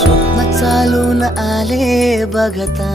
स्वप्न चालून आले बघता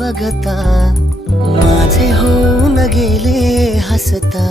बघता. माझे होऊन गेले हसता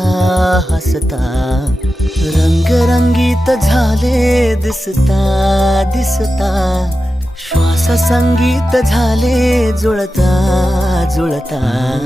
हसता. रंगरंगीत झाले दिसता दिसता. श्वास संगीत झाले जुळता जुळता.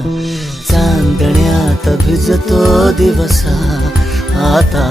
चांदण्यात भिजतो दिवसा आता.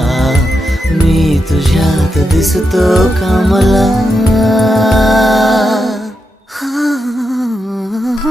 मी तुझ्यात दिसतो कामला.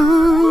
song.